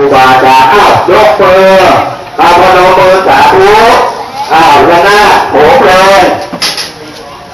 ครูบาอาจารย์อ้าวยกมือเอาพนมมือสาธุอ้าวระนาดผล่เลย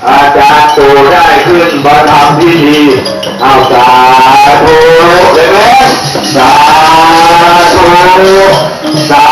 อาจารย์ตูได้ขึ้นมาทำพิธีเอาวสาธุเลยไหมสาธุสา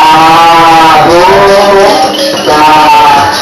ธุสา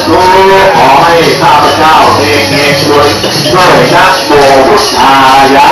ธุขอให้ข้าพเจ้าเองเองด้วยด้วยนะโมพุทธายะ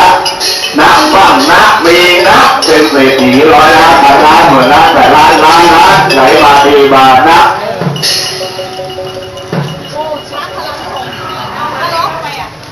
นะบ้างนะมีนะ เป็นเศรษฐีร้อยล้านพันล้านหมื่นล้านแต่ล้านล้านล้านไหลมาดีบาทนะ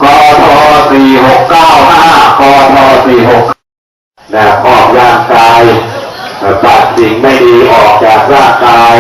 กทสี่หกเก้าห้ากทสี่หกนะออกร่างกายตัดสิ่งไม่ดีออกจากร่างกาย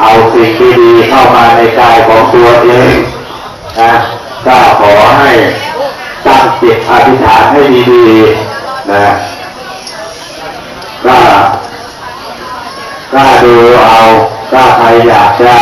เอาสิ่งดีๆเข้ามาในกายของตัวเองนะก็ขอให้ตั้งจิตอธิษฐานให้ดีๆนะ ก็ก็ดูเอาก็ใครอยากจะ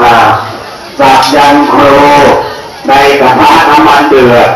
อ่าสักยันครูในกระทะน้ำมันเดือด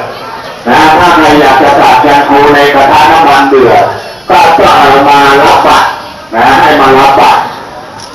นะถ้าใครอยากจะสักยันครูในกระทะน้ำมันเดือดก็ต้องเอามารับบัตรนะให้มารับบัตร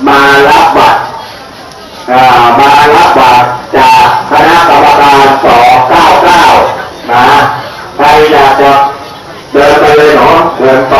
มารับบัตรอ่ามารับบัตรจากคณะกรรมการ299นะใครอยากจะเดินไปเลยเนาะเดินไป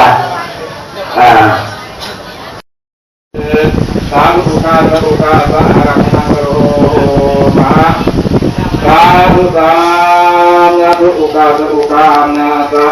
อ่าสาธุกาสาธุกาสารังนังโรมาสาธุสามยาธุอุกาสาธุกานาสะ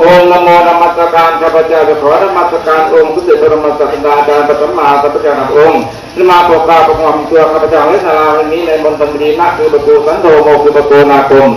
องค์นโมนมัสการข้าพเจ้าขอนมัสการองค์สุเดชพระมสัสดาจารย์ปฐมมาสัพพเจ้าองค์ที่มาปกกาประกอบตัวข้าพเจ้าและนาราวันนี้ในมณฑลบุรีนักคือประตูสันโธโมคือประตูนาคม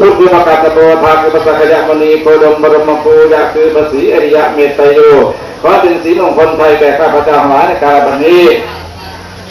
ลูกคือประกาศโตทาคือภาษาขยะมณีโคดมบรมครูยะคือภาษีอริยะเมตโยขอเป็นสีมงคลไทยแก่ข้าพเจ้าหลายในการบัดนี้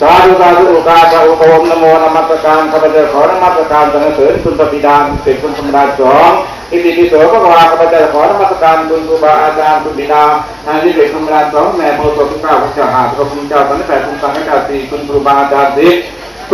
สาธุสาธุอุกาสาอุปวมนโมนมัสการข้าพเจ้าขอนมัสการสรรเสริญคุณพระบิดาเป็นคุณธรรมดาสองอิติปิโสพระวาข้าพเจ้าขอนมัสการคุณครูบาอาจารย์คุณบิดาทางที่เป็นธรรมดาสองแม่โพธิ์คุณเจ้าพระเจ้าหาพระคุณเจ้าสันนิแปดคุณสังฆเจ้าสี่คุณครูบาอาจารย์สิ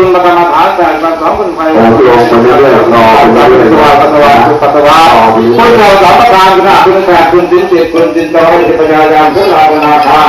คุณประกรรมฐานแปดวันสองคุณไฟขอลงไปเรื่อยๆรอไปเรื่อยๆปัสสาวะปัสสาวะปัสสาวะคุณโมสามประการคุณอาคุณแปดคุณสินสิบคุณสินจอยปัญญายามคุณลาภนาคา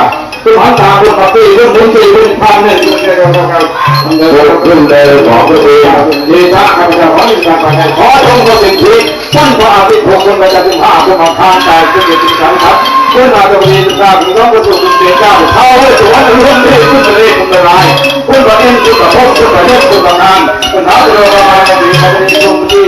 คุณพันธาคุณปฏิคุณมุนตีคุณพันเนี่ยคุณเจ้าเจ้าเจ้าขึ้นเลยของตัวเองดีพระข้าพเจ้าขออิสระปัญญาขอจงประสิทธิท่านพระอาทิตย์หกคนประจำสิบห้าคุณของทานกายคุณเกียรติสังครับ คุณอาจจะมีตาคุณต้องกระตูคุณเสียเจ้าเขาเวสวรรค์รุ่นเทพคุณเรศคุณละลายคุณประเด็นคุณประพบคุณประเด็นคุณประงานคุณท้าวโรมามาดีมาดีคุณที่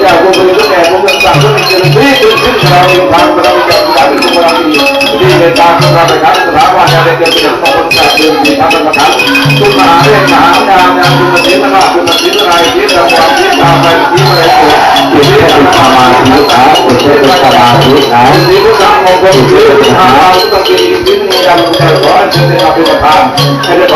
เจ้าคุณเป็นผู้แก่คุณเป็นต่างคุณเป็นเจริญที่คุณขึ้นเราเองทางพระบิดาคุณได้เป็นคุณพระบิดาดีในตาคุณพระบิดา สถาบันได้เป็นเป็นของคนสัตว์เป็นที่ทำเป็นประกันคุณมหาเรียนมหาญาณญาณคุณเป็นศิลปะคุณเป็นศิลปะที่เราวางที่ตามไปที่อะไรตัวที่ที่ทำมามาที่ขาคุณเป็นสมาธินะที่ผู้สร้างมงคลที่ทำมาต้องกินกินมีการคุณขอเชิญในอภิธรรมให้ได้ข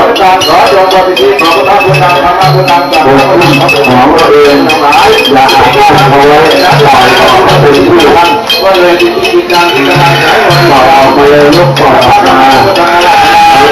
อการขอจงปฏิทินขอพระคุณนามธรรมคุณนามจากพระคุณของตัวเองทั้งหลายอย่าอาฆาตเอาไว้นะปล่อยของเป็นผู้ท่านว่าเลยที่ที่การที่กำลังใช้วันปล่อยเอาไปเลยลูกปล่อยออกมา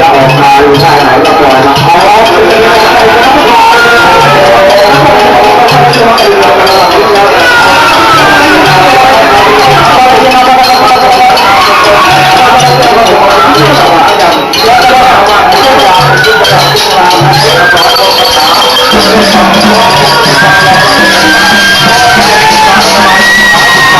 จะออกมาอยู่ท่าไหนก็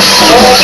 Thank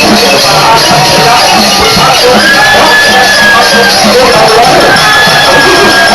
you.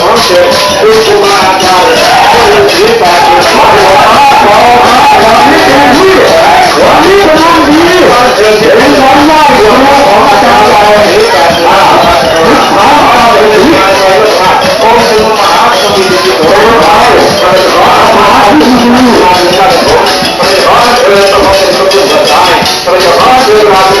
วันนี้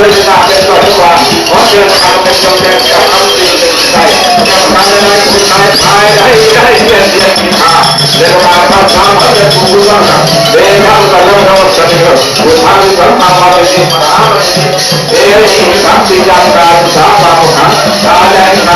ให้แก่สรรพสัตว์ที่เอกสรรพสัตว์มีคายคายเยามาข้าพเจ้าพระบาทพิธีมหายันยักษ์พิธีปริเทวันมหาเทพเบายันในวันนี้และยันก่อนในวันนี้ให้ท่านเอกปฏิทินหมายมีคายคายเดียวกัน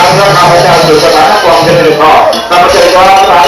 ทางเดวันนี้เสือมาเ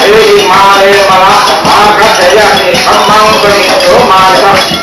श्रीमारे मराठयामि ब्रह्माङ्गणि गोमाय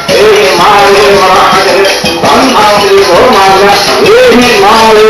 श्रीमारे मराठे ब्रह्माङ्गि गोमाय श्रीमारे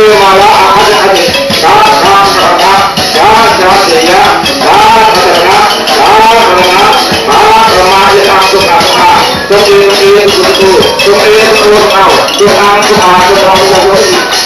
รียนเรียนสุตุจงเรียนสุขเอาจงอ่านสุขาจงทำจงรู้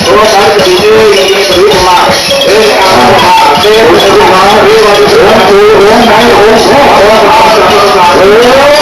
โอ้สารจะดีดีดีปริมาเออามาเออุตมาเอวัตุโอโอโอไหนโอโอโอมาสัมมาโอโอ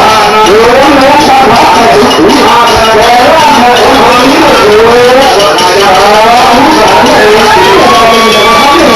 มาโอโอสัมมาสุขาโอโอโอล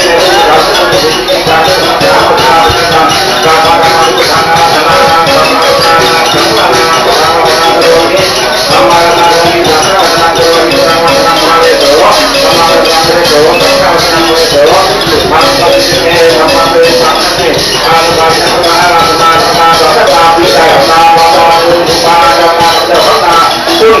นา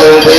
ซึ่งผู้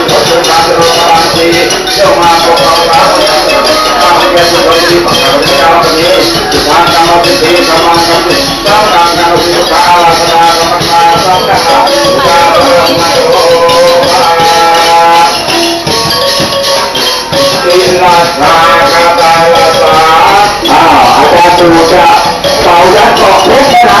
อาจารย์ตูจะเป่ายันตอกเพชรนะ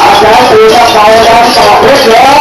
อาจารย์ตูจะเป่ายันตอกเพชรแล้ว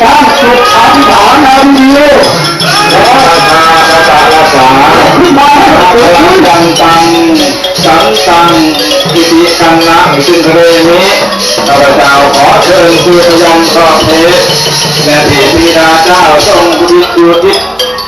ตั้งจุดอธิษฐานนาดีแล้วคาตาลาสาที่มาให้เราเอเกิดตัขึ้นงตังสังตังอิติกังนะอิติทะเลนี้ข้าพเจ้าขอเชิญคือพยังครอบเทศและเทพีดาเจ้าทรงบุริจุติ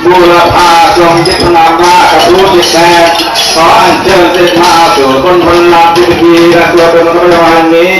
บูรพาทรงจิตนามากับรู้จิตแท้ขออัญเชิญเสด็จมาสู่คนคนลาภิพิธีและตัวเป็นพระวันนี้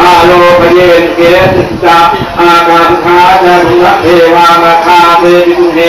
อาโลปเยนเกตจักอากาศคาจันทเทวามาคาเทวิตุเม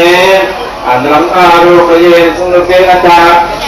อันลังอาโลปเยนสุนเกนะจา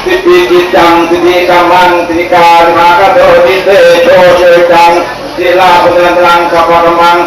สิติกิจังสิติกามันสิติการมากโตติเตโชเชจังสิลาปุณังกัปปะมัง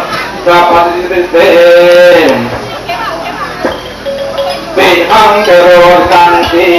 กัปปะติเตปิหังเจโรสันติ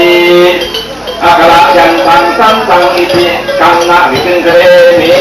อัคระยันตังสัมตังอิติกังนะวิจึงเทมิ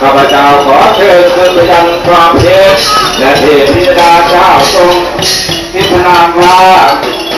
ข้าพเจ้าขอเชิญคือพยันความเพชรและเทพิดาเจ้าทรงพิพนามว่า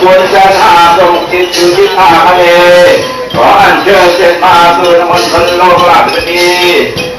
ควรจะนาทรงคิดอยู่ที่ท่าทะเลขออัญเชิญเสด็จมาสู่นมณฑลโลกราชนี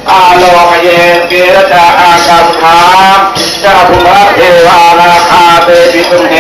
อาโลกเยเกรจาอากาศธามจ้าภูมิเทวานาคาเตปิตุเห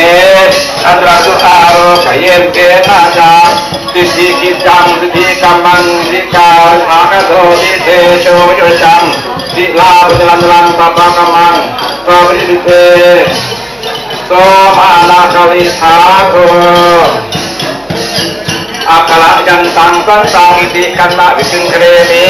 อันตรสุอาโรกเยเกนาจาสิทธิกิจังสิทธิกรรมังสิกาหากโตทิเทโชโยจังสิลาปุจลันลังปัปะกัมมังปะปิติเตโสมานาควิสาโก อัคระยันตังสันตังติกันนะวิจึงเครมี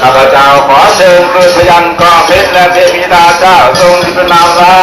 ข้าพเจ้าขอเชิญคือพยันกอเพชรและเทพิดาเจ้าทรงจิตนาว่า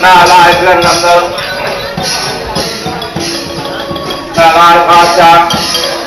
หน้าลายเพื่อนนำเนินนารายพาจัก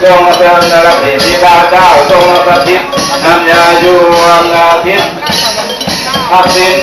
จงเป็นนรพิธิดาเจ้าจงประทิษนัญญายุวังอาทิตย์ทักษิณ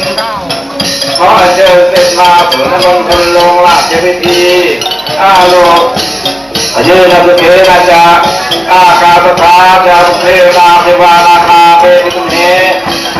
ขอเชิญเสด็จมาถึงนมณฑลงราชพิธีอาโลก เยนะสุเกนะจาอากาศธาจารุเทนาเทวานาคาเปติตุเม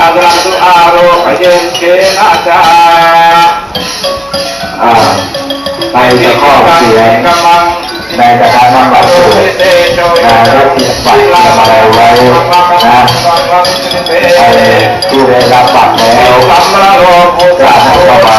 อัตรังสุอาโรขเยนเกนะจาอ่าไปในข้อเสียงกำลังในกระทำนำบัตรสูตรนะรับบัตรทำอะไรไว้นะไอ้ผู้ได้รับบัตรแล้วสัมมาโรโภจะจาให้โรเข้ามา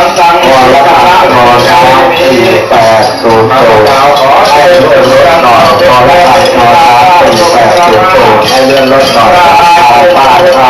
สันตังพอรับบัตรรอเช้าสี่แปดศูนย์ศูนย์ให้เลื่อนรถหน่อยพอรับบัตรรอเช้าสี่แปดศูนย์ศูนย์ให้เลื่อนรถหน่อยเอาบ้านเขา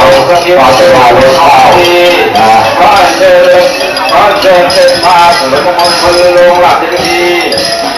พอจะมารถเข้านะขอเชิญขอเชิญเป็นพาสุรมงคลลงหลับดี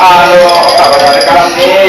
อาโล กับปะการนี้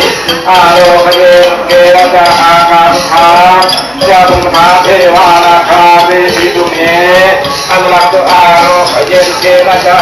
อาโลกเยเกระจาอาการทาจาตุมหาเทวานาคาเปปิตุเมอันลักตุอาโลกเยเกระจา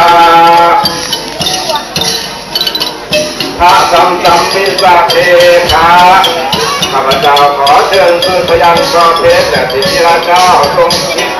พระสัมสัมมิสัพเพขาข้าพเจ้าขอเชิญคือพยัญชนะเพชรและทิราเจ้าทรงคิด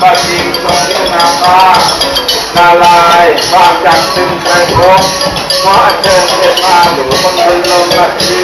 เชื่อทิศ ปะจิงทรงที่นามานาลายบางจักตึงใจครบขอเชิญเทพมาดูบนบนลมบัดที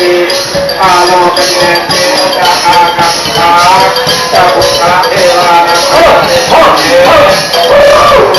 อาโลกันเนเทจาอาคังคาเจ้าพุทธเทวานังโอ้โอ้โอ้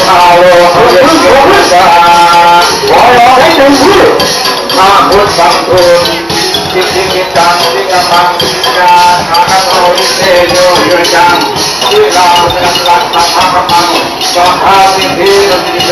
อาโลกันเนเทจาขอร้องให้ถึงที่มาพุทธบังทุน จิตจิตตังสิกมังสิกาอาคันโอวิเศษโยโยจังที่เราจะรักสัมภะมังสองทาสิทีรสิเบ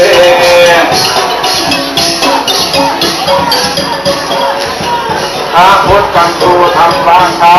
อาพุทธังตูธรรมังคา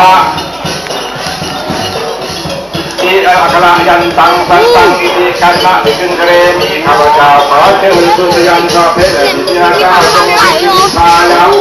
อิอัคระยันตังสันตังอิติกันนะอิจึงเกเรมีข้าพเจ้าขอเทวสุตยันสัพเพเอติยาเก้าจงมีจิตมาแล้ว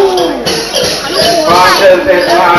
ขอเชิญเสด็จมา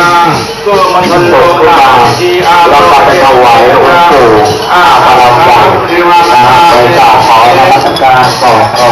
ก็มันพันโลกาทีอาเราไปถวายหลวงปู่อาพภาลังจใจที่ว่านะนาโดยกราบขอนมัสการต่อขอ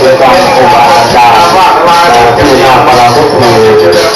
คือการครูบาอาจารย์แต่ที่หน้าพลังทุกที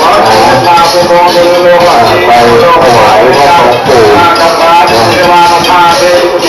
ขอเชิญมาผู้บริโลกาที่ไปถวายพระหลวงปู่อาคาพาเทวาพาเบตุเน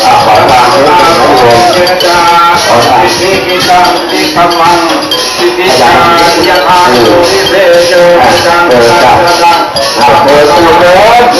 ขอทางนี้อาทุกโลคนเจจาสิทธิกิตังสิธรรมังสิทธิจาญาทานโย นิเสโยจังสังสังหากเดินสู่โน้นเท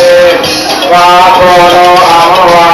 วาโพโนอามวา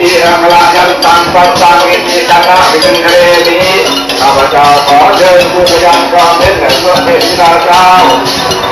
อิอังลายันตังปัสสังอิติจันนาวิกันเทมิข้าพเจ้าขอเชิญผู้พยานความเป็นแห่งพระเทพธิดาเจ้า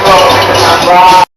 ก็เป็นทางว่า